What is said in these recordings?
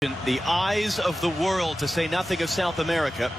The eyes of the world, to say nothing of South America,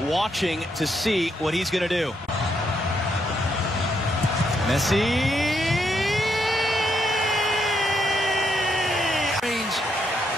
watching to see what he's going to do. Messi.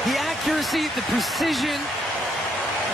The accuracy, the precision,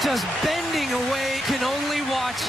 just bending away, can only watch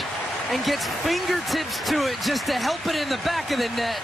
and gets fingertips to it just to help it in the back of the net.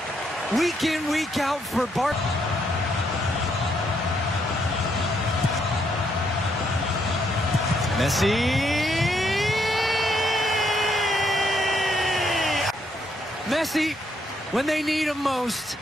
Week in, week out for Barça. Messi. Messi, when they need him most,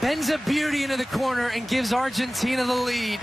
bends a beauty into the corner and gives Argentina the lead.